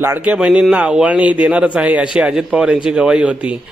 लाडक्या बहिणींना ओवाळणी ही देणारच आहे अशी अजित पवार यांची गवाही होती.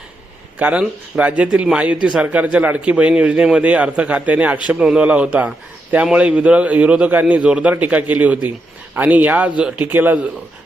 कारण राज्यातील महायुती सरकारच्या लाडकी बहीण योजनेमध्ये अर्थ खात्याने आक्षेप नोंदवला होता. त्यामुळे विरोधकांनी जोरदार टीका केली होती. आणि ह्या ज- टीकेला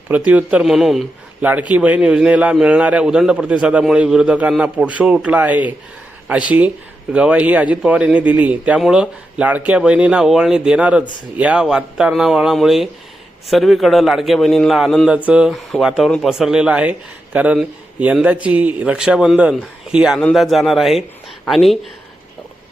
प्रत्युत्तर म्हणून लाडकी बहीण योजनेला मिळणाऱ्या उदंड प्रतिसादामुळे विरोधकांना पोटशोळ उठला आहे अशी गवाही अजित पवार यांनी दिली. त्यामुळं लाडक्या बहिणींना ओवाळणी देणारच या वातावरणामुळे सर्वीकडं लाडक्या बहिणींना आनंदाचं वातावरण पसरलेलं आहे. कारण यंदाची रक्षाबंधन ही आनंदात जाणार आहे. आणि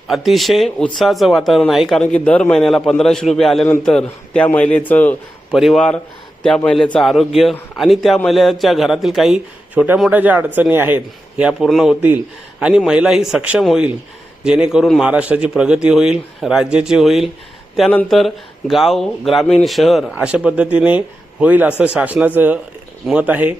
अतिशय उत्साहाचं वातावरण आहे कारण की दर महिन्याला पंधराशे रुपये आल्यानंतर त्या महिलेचं परिवार त्या महिलेचं आरोग्य आणि त्या महिलेच्या घरातील काही छोट्या मोठ्या ज्या अडचणी आहेत ह्या पूर्ण होतील. आणि महिला ही सक्षम होईल जेणेकरून महाराष्ट्राची प्रगती होईल राज्याची होईल त्यानंतर गाव ग्रामीण शहर अशा पद्धतीने होईल असं शासनाचं मत आहे.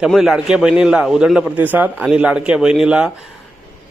त्यामुळे लाडक्या बहिणीला उदंड प्रतिसाद आणि लाडक्या बहिणीला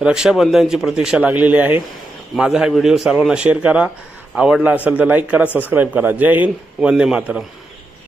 रक्षाबंधनची प्रतीक्षा लागलेली आहे. माझा हा व्हिडिओ सर्वांना शेअर करा. आवडला असेल तर लाईक करा सबस्क्राईब करा. जय हिंद वंदे मातरम.